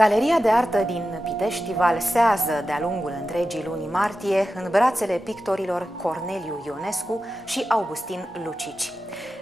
Galeria de artă din Pitești valsează de-a lungul întregii lunii martie în brațele pictorilor Corneliu Ionescu și Augustin Lucici.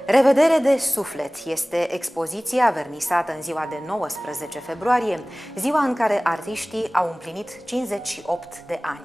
Revedere de suflet este expoziția vernisată în ziua de 19 februarie, ziua în care artiștii au împlinit 58 de ani.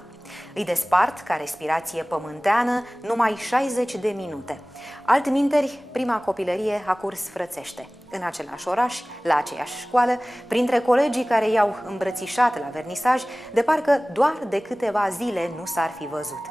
Îi despart, ca respirație pământeană, numai 60 de minute. Altminteri, prima copilărie a curs frățește. În același oraș, la aceeași școală, printre colegii care i-au îmbrățișat la vernisaj, de parcă doar de câteva zile nu s-ar fi văzut.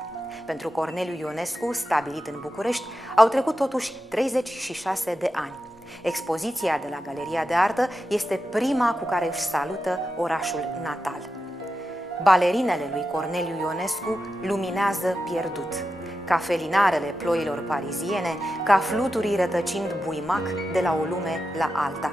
Pentru Corneliu Ionescu, stabilit în București, au trecut totuși 36 de ani. Expoziția de la Galeria de Artă este prima cu care își salută orașul natal. Balerinele lui Corneliu Ionescu luminează pierdut, ca felinarele ploilor pariziene, ca fluturii rătăcind buimac de la o lume la alta.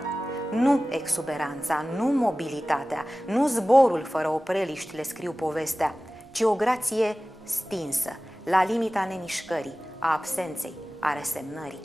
Nu exuberanța, nu mobilitatea, nu zborul fără opreliști le scriu povestea, ci o grație stinsă, la limita nemișcării, a absenței, a resemnării.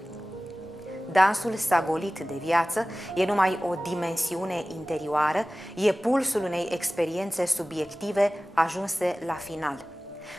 Dansul s-a golit de viață, e numai o dimensiune interioară, e pulsul unei experiențe subiective ajunse la final.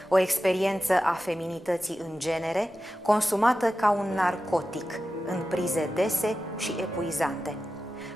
O experiență a feminității în genere, consumată ca un narcotic, în prize dese și epuizante.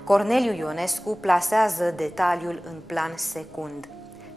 Corneliu Ionescu plasează detaliul în plan secund.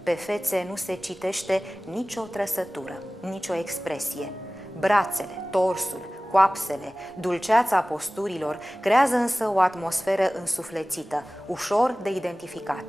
Pe fețe nu se citește nicio trăsătură, nicio expresie. Brațele, torsul, coapsele, dulceața posturilor, creează însă o atmosferă însuflețită, ușor de identificat.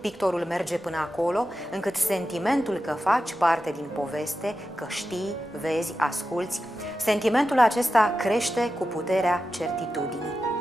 Pictorul merge până acolo, încât sentimentul că faci parte din poveste, că știi, vezi, asculți, sentimentul acesta crește cu puterea certitudinii.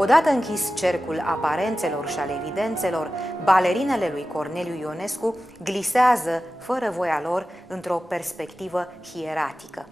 Odată închis cercul aparențelor și al evidențelor, balerinele lui Corneliu Ionescu glisează, fără voia lor, într-o perspectivă hieratică.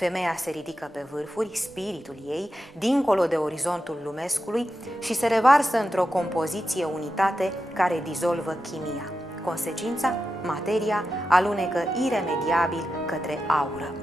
Femeia se ridică pe vârfuri, spiritul ei, dincolo de orizontul lumescului și se revarsă într-o compoziție unitate care dizolvă chimia. Consecința, materia, alunecă iremediabil către aură.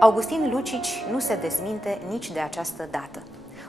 Augustin Lucici nu se dezminte nici de această dată.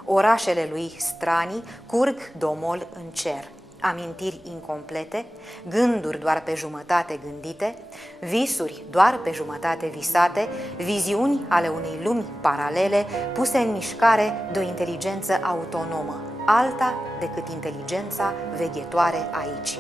Orașele lui stranii curg domol în cer – amintiri incomplete, gânduri doar pe jumătate gândite, visuri doar pe jumătate visate, viziuni ale unei lumi paralele puse în mișcare de o inteligență autonomă, alta decât inteligența veghetoare aici.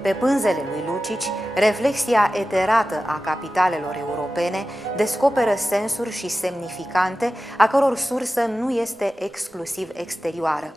Pe pânzele lui Lucici, reflexia eterată a capitalelor europene descoperă sensuri și semnificante a căror sursă nu este exclusiv exterioară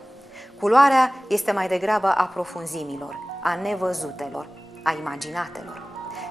Culoarea este mai degrabă a profunzimilor, a nevăzutelor, a imaginatelor.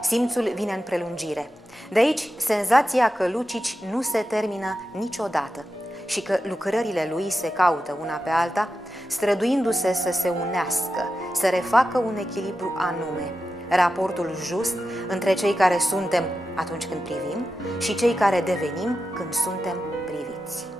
Simțul vine în prelungire. De aici senzația că Lucici nu se termină niciodată și că lucrările lui se caută una pe alta, străduindu-se să se unească, să refacă un echilibru anume, raportul just între cei care suntem atunci când privim și cei care devenim când suntem priviți.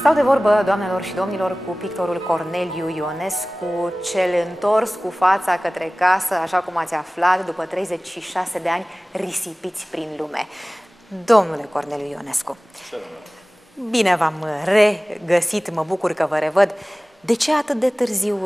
Stau de vorbă, doamnelor și domnilor, cu pictorul Corneliu Ionescu, cel întors cu fața către casă, așa cum ați aflat, după 36 de ani risipiți prin lume. Domnule Corneliu Ionescu, bine v-am regăsit, mă bucur că vă revăd. De ce atât de târziu,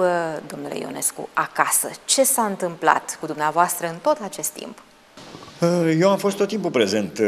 domnule Ionescu, acasă? Ce s-a întâmplat cu dumneavoastră în tot acest timp? Eu am fost tot timpul prezent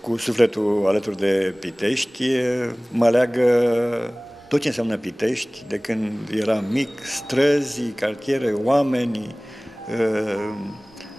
cu sufletul alături de Pitești, mă leagă tot ce înseamnă Pitești, de când eram mic, străzi, cartiere, oameni,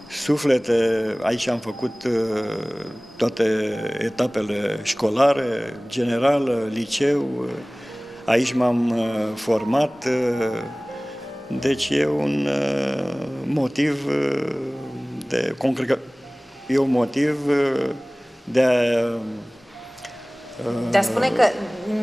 suflete. Aici am făcut toate etapele școlare, generală, liceu, aici m-am format, deci e un motiv de concret, e un motiv de a de a spune că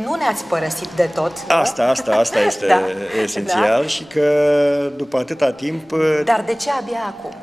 nu ne-ați părăsit de tot. Asta, asta, asta este da, esențial da. și că după atâta timp... Dar de ce abia acum?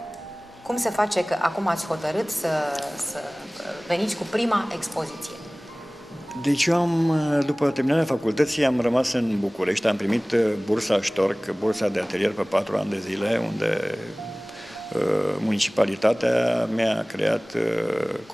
Cum se face că acum ați hotărât să, să veniți cu prima expoziție? Deci eu am, după terminarea facultății, am rămas în București, am primit bursa Ștorc, bursa de atelier pe patru ani de zile, unde Uh, municipalitatea mi-a creat uh,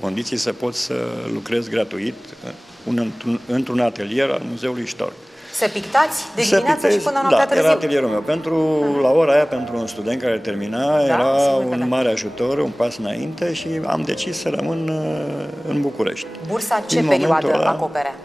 condiții să pot să lucrez gratuit uh, într-un atelier al Muzeului Ștorc. Să pictați de dimineață și până noaptea da, târziu? era atelierul meu. Pentru, la ora aia, pentru un student care termina, Da, era sigur că un da. mare ajutor, un pas înainte și am decis să rămân uh, în București. Bursa ce Din perioadă momentul ăla- acoperea?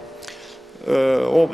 Uh,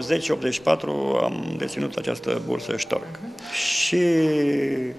80-84 am deținut această bursă Stork. Și uh,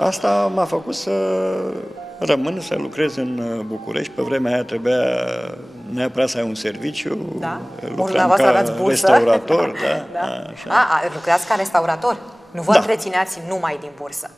asta m-a făcut să rămân, să lucrez în uh, București. Pe vremea aia trebuia neapărat să ai un serviciu. Da? Lucram Dumneavoastră ca aveați bursă? restaurator, da, da. așa. A, a, lucrați ca restaurator? Nu vă Da. întrețineați numai din bursă.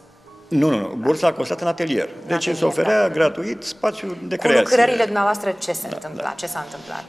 Nu, nu, nu. Bursa a costat în atelier. Deci atelier, se oferea da. gratuit spațiu de Cu creație. lucrările dumneavoastră ce se întâmpla? da. Ce s-a întâmplat?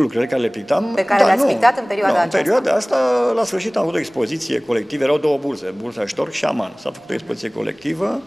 Lucrările care le pictam. Pe care le-ați pictat în perioada nu, aceasta? În perioada asta, la sfârșit, am avut o expoziție colectivă. Erau două burse, bursa Ștorc și Aman. S-a făcut o expoziție colectivă.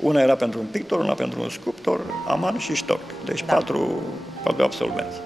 Una era pentru un pictor, una pentru un sculptor, Aman și Ștorc. Deci Da. patru, patru absolvenți.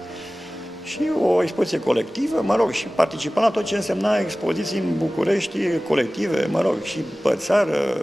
Și o expoziție colectivă, mă rog, și participam la tot ce însemna expoziții în București, colective, mă rog, și pe țară.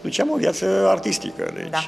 Duceam o viață artistică, deci... Da.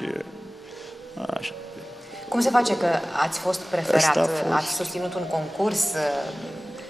Așa. Cum se face că ați fost preferat? Asta a fost- Ați susținut un concurs?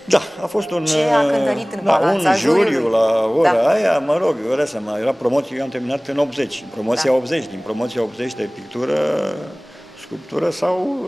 Da, a fost un, Ce a cântărit în da, balanța un juriu juriului? la ora Da. aia, mă rog, vă dați seama, era promoție, eu am terminat în 80, promoția Da. 80, din promoția 80 de pictură, sculptură sau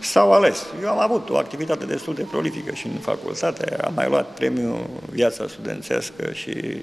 s-au ales. Eu am avut o activitate destul de prolifică și în facultate, am mai luat premiul Viața Studențească și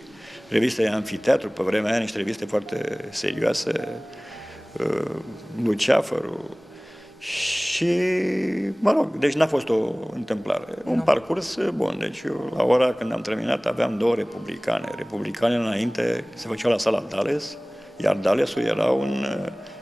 revista Amfiteatru, pe vremea aia niște reviste foarte serioase, uh, Luceafărul, și, mă rog, deci n-a fost o întâmplare. Un parcurs bun. Deci eu, la ora când am terminat, aveam două republicane. Republicane înainte se făceau la sala Dales, iar Dalesul era un...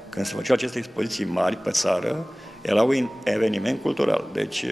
Când se făceau aceste expoziții mari pe țară, era un eveniment cultural. Deci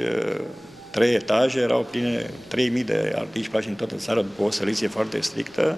trei etaje erau pline, 3000 de artiști practic în toată țara, după o selecție foarte strictă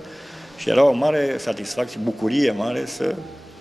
și era o mare satisfacție, bucurie mare să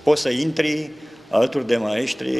poți să intri alături de maestri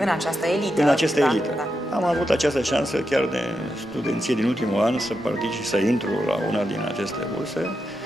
În această elită. în aceste da, elite. Da. Am avut această șansă chiar de studenție din ultimul an să particip, să intru la una din aceste burse,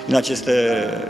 din aceste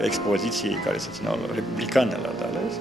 expoziții care se țineau republicane la Dallas.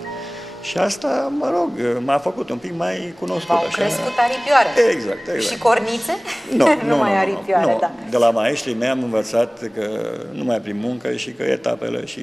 Și asta, mă rog, m-a făcut un pic mai cunoscut. V-au așa. crescut aripioare. Exact, exact. Și cornițe? Nu, nu, mai aripioare, nu. da. De la maestrii mei am învățat că numai prin muncă și că etapele și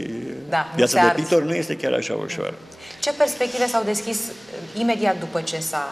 Da, nu viața se de arzi. pictor nu este chiar așa ușoară. Ce perspective s-au deschis uh, imediat după ce s-a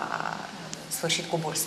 sfârșit cu bursa?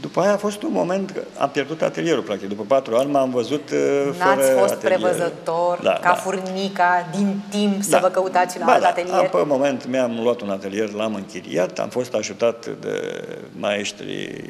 După aia a fost un moment, că am pierdut atelierul, practic. După patru ani m-am văzut uh, fără N-ați fost atelier. prevăzător Da, ca da. furnica din timp să Da. vă căutați la ba, alt da. atelier? Am, pe moment mi-am luat un atelier, l-am închiriat, am fost ajutat de maestrii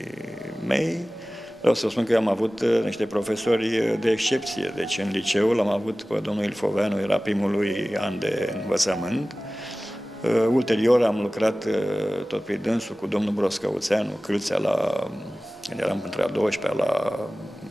mei. Vreau să spun că eu am avut uh, niște profesori uh, de excepție. Deci în liceu l-am avut pe domnul Ilfoveanu, era primul lui an de învățământ. Uh, ulterior am lucrat uh, tot pe dânsul cu domnul Broscăuțeanu, Câlțea, la, când eram între a 12 la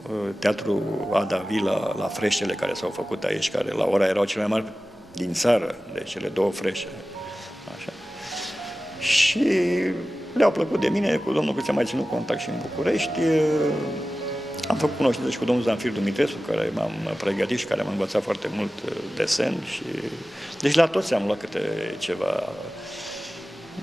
uh, Teatru Ada Vila, la freștele care s-au făcut aici, care la ora erau cele mai mari din țară, deci cele două frește. Așa. Și le-au plăcut de mine, cu domnul Câlțea mai ținut contact și în București. Uh, Am făcut cunoștință și cu domnul Zanfir Dumitrescu, care m-am pregătit și care m-a învățat foarte mult uh, desen. Și... Deci la toți am luat câte ceva.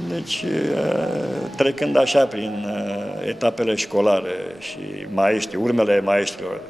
Deci, uh, trecând așa prin uh, etapele școlare și maestri, urmele maestrilor,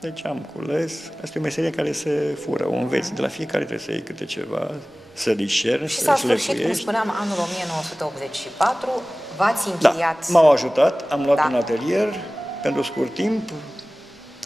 deci am cules. Asta e o meserie care se fură, o înveți. De la fiecare trebuie să iei câte ceva, să lișeri, Și să s-a sfârșit, cum șlefuiești. spuneam, anul 1984, v-ați Da, închiriat... m-au ajutat, am luat Da. un atelier pentru scurt timp.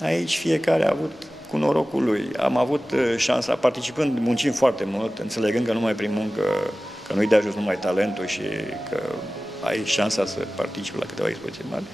Aici fiecare a avut cu norocul lui. Am avut uh, șansa, participând, muncind foarte mult, înțelegând că numai prin muncă, că nu-i de ajuns numai talentul și că ai șansa să participi la câteva expoziții mari.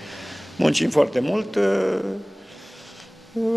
Muncind foarte mult, uh,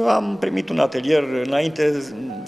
am primit un atelier, înainte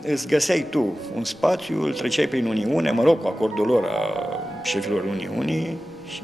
îți găseai tu un spațiu, îl treceai prin Uniune, mă rog, cu acordul lor a șefilor Uniunii și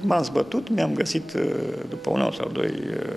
m-am zbătut, mi-am găsit uh, după un an sau doi uh,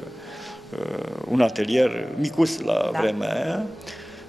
uh, un atelier micus la Da. da. vremea aia,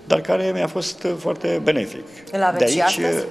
dar care mi-a fost uh, foarte benefic. Îl aveți și astăzi? uh,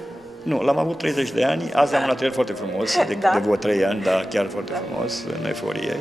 Nu, l-am avut 30 de ani, azi am un atelier foarte frumos, de, Da. de vreo 3 ani, dar chiar foarte frumos, în Eforiei,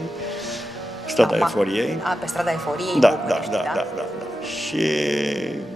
strada Ma- Eforiei. A, pe strada Eforiei, Da, da, București, da, da, da, da. Și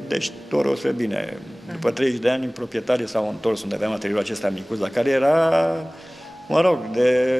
deci torul se bine. După 30 de ani, proprietarii s-au întors unde aveam atelierul acesta micuț, la care era, mă rog, de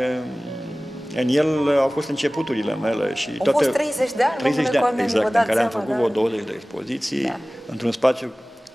în el au fost începuturile mele și Au toate... fost 30 de ani, 30 de domnule ani, Corneliu, exact, vă în dați care am seama, făcut da. vreo 20 de expoziții Da. într-un spațiu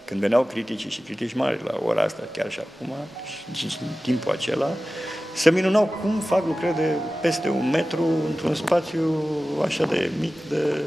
când veneau critici și critici mari la ora asta, chiar și acum, și și în timpul acela, se minunau cum fac lucrări de peste un metru într-un spațiu așa de mic, de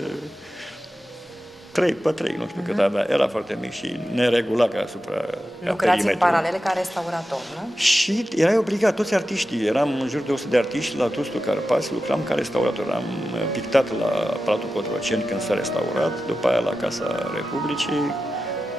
3 pe 3, nu știu cât avea, era foarte mic și neregulat ca asupra ca Mhm. Lucrați în perimetru. paralele ca restaurator, nu? Și erai obligat, toți artiștii, eram în jur de 100 de artiști la Trustul Carpați, lucram ca restaurator. Am uh, pictat la Palatul Cotroceni când s-a restaurat, după aia la Casa Republicii.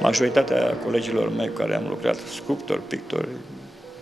Majoritatea colegilor mei cu care am lucrat, sculptori, pictori,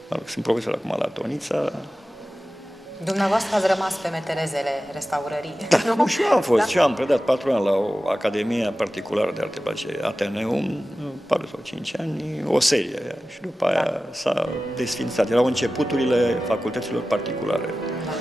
mă rog, sunt profesor acum la Tonița, Dumneavoastră ați rămas pe meterezele restaurării, nu? Nu, și eu am fost, da. și eu am predat patru ani la o academie particulară de arte place Ateneum, patru sau cinci ani, o serie. Și după aia da. s-a desfințat. Erau începuturile facultăților particulare. Da.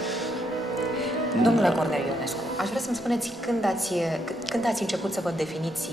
Domnule Corneliu Ionescu, aș vrea să-mi spuneți când ați, când ați început să vă definiți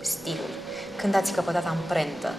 stilul? Când ați căpătat amprentă?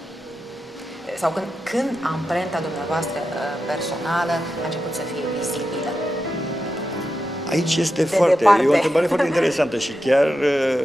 Sau când, când amprenta dumneavoastră uh, personală a început să fie vizibilă? Aici este De foarte, departe. e o întrebare foarte interesantă și chiar uh,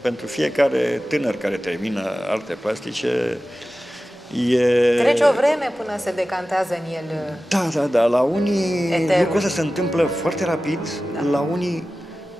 pentru fiecare tânăr care termină arte plastice e... Trece o vreme până se decantează în el uh, Da, da, da. La unii Eternul. lucrul ăsta se întâmplă foarte rapid, Da. la unii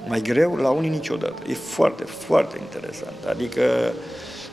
mai greu, la unii niciodată. E foarte, foarte interesant. Adică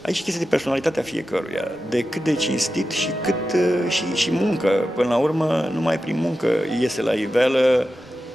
aici e chestia de personalitatea fiecăruia, de cât de cinstit și cât uh, și, și muncă. Până la urmă, numai prin muncă iese la iveală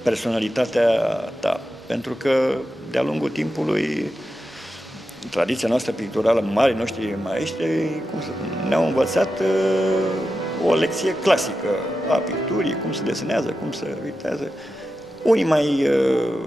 personalitatea ta. Pentru că de-a lungul timpului tradiția noastră picturală, mari noștri maestri, cum să, ne-au învățat uh, o lecție clasică a picturii, cum se desenează, cum se vitează. Unii mai uh, uh,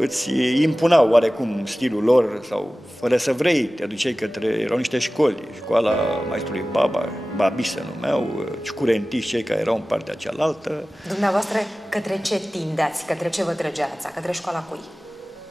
îți impunau oarecum stilul lor sau fără să vrei, te duceai către, erau niște școli, școala maestrului Baba, Babi se numeau, uh, curentiști cei care erau în partea cealaltă, Dumneavoastră, către ce tindeați? Către ce vă trăgeați? Către școala cui?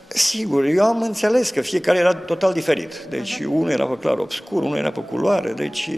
Sigur, eu am înțeles că fiecare era total diferit. Deci uh-huh. unul era pe clar obscur, unul era pe culoare, deci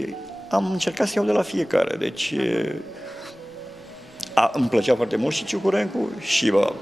am încercat să iau de la fiecare. Deci a, îmi plăcea foarte mult și Ciucurencu și bă,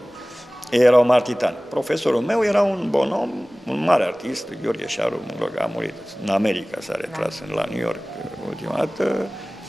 era un martitan. Profesorul meu era un bon om, un mare artist, Gheorghe Șaru, mă rog, a murit în America, s-a retras da. la New York ultima dată.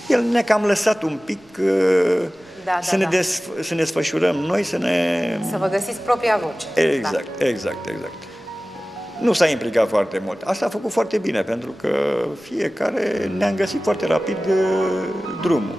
El ne-a cam lăsat un pic uh, Da, să, da, ne da. des, să ne desfășurăm noi, să ne... Să vă găsiți propria voce. Exact, exact, exact. Nu s-a implicat foarte mult. Asta a făcut foarte bine, pentru că fiecare ne-am găsit foarte rapid uh, drumul.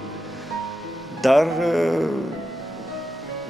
Dar uh,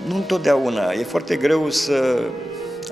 nu întotdeauna. E foarte greu să...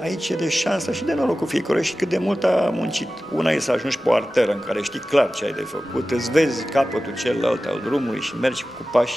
Aici e de șansa și de norocul fiecare și cât de mult a muncit. Una e să ajungi pe o arteră în care știi clar ce ai de făcut, îți vezi capătul celălalt al drumului și mergi cu pași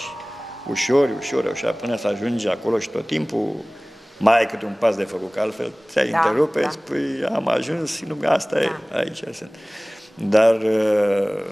ușori, ușori, așa, până să ajungi acolo și tot timpul mai ai câte un pas de făcut, că altfel ți-ai Da, întrerupe, da. spui, am ajuns și nu, asta Da. e, aici sunt. Dar uh,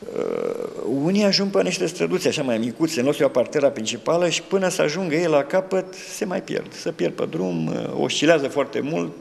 uh, unii ajung pe niște străduțe așa mai micuțe, nu o partera principală și până să ajungă ei la capăt se mai pierd, se pierd pe drum, uh, oscilează foarte mult.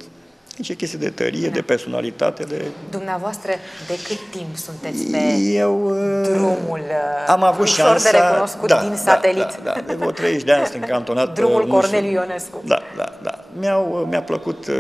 Aici e chestie de tărie, de personalitate, de... Dumneavoastră, de cât timp sunteți pe Eu uh, drumul uh, am avut ușor șansa, de recunoscut da, din da, satelit? Da, da, de vreo 30 de ani sunt cantonat. Drumul uh, nu Corneliu sunt- Ionescu. Da, da, da. Mi-au, mi-a plăcut uh,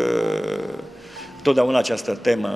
totdeauna această temă,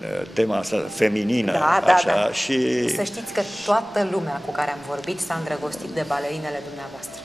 uh, tema asta feminină, Da, da, așa, da. și Să știți că toată lumea cu care am vorbit s-a îndrăgostit de balerinele dumneavoastră.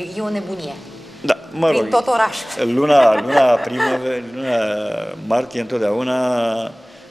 E, e o nebunie. da, mă Prin rog, tot orașul. Luna, luna primăvară, luna martie întotdeauna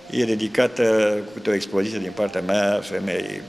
e dedicată cu câte o expoziție din partea mea femeii.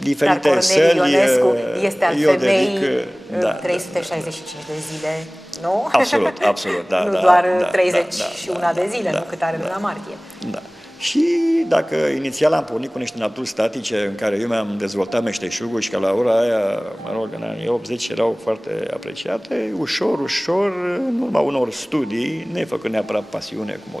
Diferite Dar Corneliu săli, Ionescu uh, este al eu femeii dedic, uh, în da, 365 de zile, nu? Absolut, absolut, da, nu da, doar da, 31 da, da, de zile, da, nu cât are da. luna martie. Da. Și dacă inițial am pornit cu niște naturi statice în care eu mi-am dezvoltat meșteșugul și că la ora aia, mă rog, în anii 80 erau foarte apreciate, ușor, ușor, în urma unor studii, ne făcând neapărat pasiune, cum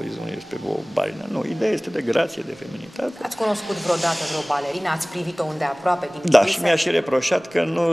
o zis unii despre o balină, nu, ideea este de grație, de feminitate. Ați cunoscut vreodată vreo balerină? Ați privit-o unde aproape din Da, culisă? și mi-a și reproșat că nu,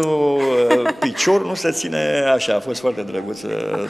picior nu se ține așa, a fost foarte drăguță.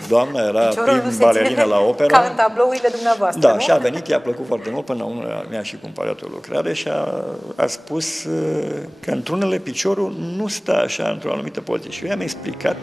Doamna era Piciorul nu prim se balerină ține la opera. Ca în tablourile dumneavoastră, Da, nu? și a venit, i-a plăcut foarte mult până la urmă mi-a și cumpărat o lucrare și a, a spus uh, că într-unele piciorul nu stă așa într-o anumită poziție. Și eu i-am explicat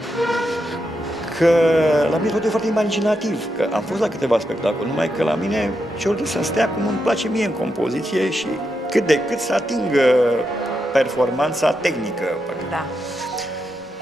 că la mine totul e foarte imaginativ, că am fost la câteva spectacole, numai că la mine piciorul trebuie să stea cum îmi place mie în compoziție și cât de cât să atingă performanța tehnică. Da.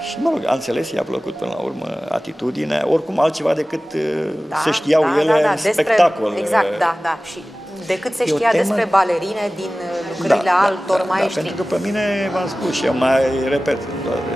Și, mă rog, a înțeles, i-a plăcut până la urmă atitudinea, oricum altceva decât uh, Da, se știau da, ele da, da. în Despre, spectacol. Exact, da, da. Și decât se E o știa temă- despre balerine din uh, lucrările altor da, maestri. pentru că pe mine, v-am spus și eu mai repet în toate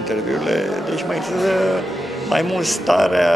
interviurile, deci mai interesează mai mult starea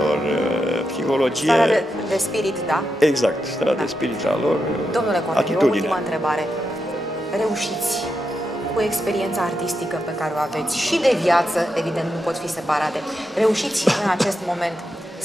lor, uh, psihologie. Starea de, de spirit, da. Exact, starea Da. de spirit a lor, Domnule Corneliu, o atitudine. ultimă întrebare. Reușiți cu experiența artistică pe care o aveți și de viață, evident nu pot fi separate, reușiți în acest moment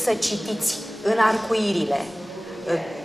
să citiți în arcuirile,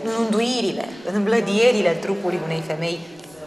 în înduirile, în îmblădierile trupului unei femei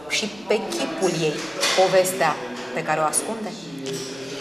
și pe chipul ei povestea pe care o ascunde?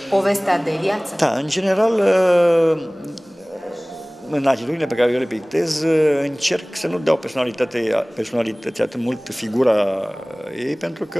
Povestea de viață? Da, în general, uh, în atitudinile pe care eu le pictez, uh, încerc să nu dau personalitate, personalității atât mult figura ei, pentru că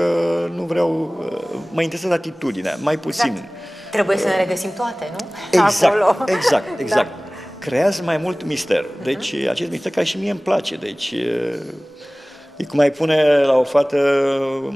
nu vreau, uh, mă interesează atitudinea, mai puțin. Exact. Trebuie să ne regăsim toate, nu? Exact, Acolo. exact, exact. Da. Creează mai mult mister. Deci, acest mister care și mie îmi place. Deci, e, e cum ai pune la o fată uh,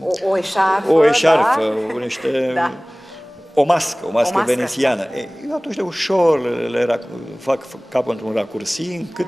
O, o eșarfă, o eșarfă, da? niște, Da. O mască, o mască, O mască, venețiană. E, eu atunci de ușor le, le rac- fac capul într-un racursi încât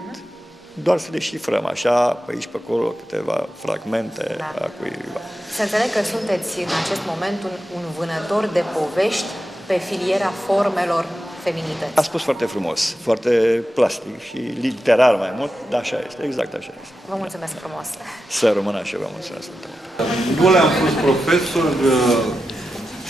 doar să deșifrăm așa, pe aici, pe acolo, câteva fragmente Da. a cuiva. Să înțeleg că sunteți în acest moment un, un vânător de povești pe filiera formelor feminități. A spus foarte frumos, foarte plastic și literar mai mult, dar așa este, exact așa este. Vă mulțumesc frumos! Să rămână așa, vă mulțumesc foarte mult. Nu le-am fost profesor uh,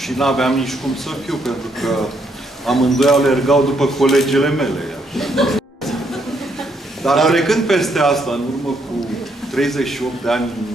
și n-aveam nici cum să fiu, pentru că amândoi alergau după colegele mele. așa. Dar trecând peste asta, în urmă cu 38 de ani, în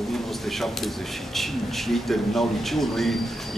1975, ei terminau liceul, noi,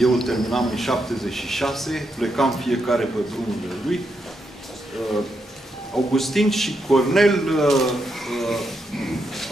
eu terminam în 76, plecam fiecare pe drumurile lui. Uh, Augustin și Cornel uh, uh,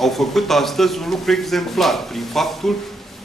au făcut astăzi un lucru exemplar prin faptul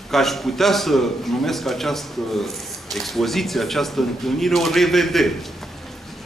că aș putea să numesc această expoziție, această întâlnire o revedere.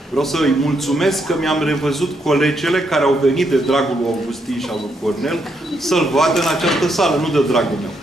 Vreau să îi mulțumesc că mi-am revăzut colegele care au venit de dragul lui Augustin și al lui Cornel să-l vadă în această sală, nu de dragul meu.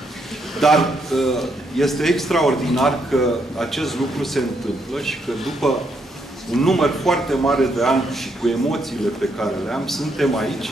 Dar uh, este extraordinar că acest lucru se întâmplă și că după un număr foarte mare de ani și cu emoțiile pe care le am, suntem aici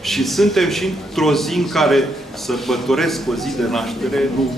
și suntem și într-o zi în care sărbătoresc o zi de naștere, nu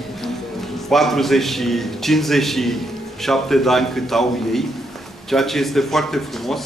40 și 57 de ani cât au ei, ceea ce este foarte frumos,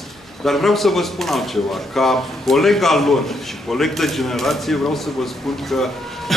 dar vreau să vă spun altceva. Ca coleg al lor și coleg de generație, vreau să vă spun că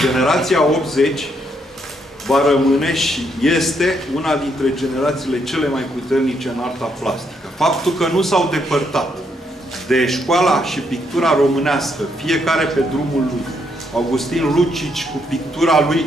generația 80 va rămâne și este una dintre generațiile cele mai puternice în arta plastică. Faptul că nu s-au depărtat de școala și pictura românească, fiecare pe drumul lui. Augustin Lucici cu pictura lui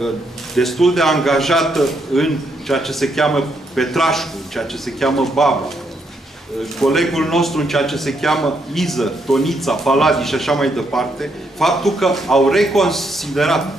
uh, destul de angajată în ceea ce se cheamă Petrașcu, în ceea ce se cheamă Baba, uh, colegul nostru în ceea ce se cheamă Iză, Tonița, Paladi și așa mai departe, faptul că au reconsiderat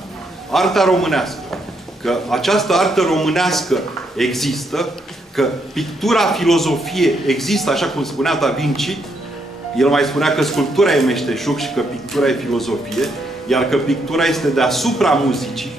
arta românească, că această artă românească există, că pictura filozofie există, așa cum spunea Da Vinci, el mai spunea că sculptura e meșteșug și că pictura e filozofie, iar că pictura este deasupra muzicii,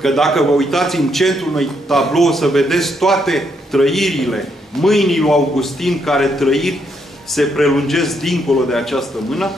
că dacă vă uitați în centrul unui tablou o să vedeți toate trăirile mâinii lui Augustin, care trăiri se prelungesc dincolo de această mână,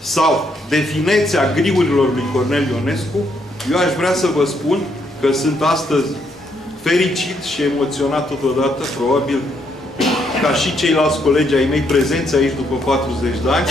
sau defineția griurilor lui Cornel Ionescu, eu aș vrea să vă spun că sunt astăzi fericit și emoționat totodată, probabil ca și ceilalți colegi ai mei prezenți aici după 40 de ani,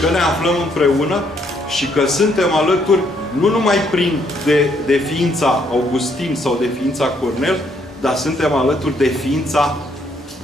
că ne aflăm împreună și că suntem alături nu numai prin de, de ființa Augustin sau de ființa Cornel, dar suntem alături de ființa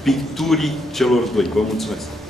picturii celor doi. Vă mulțumesc!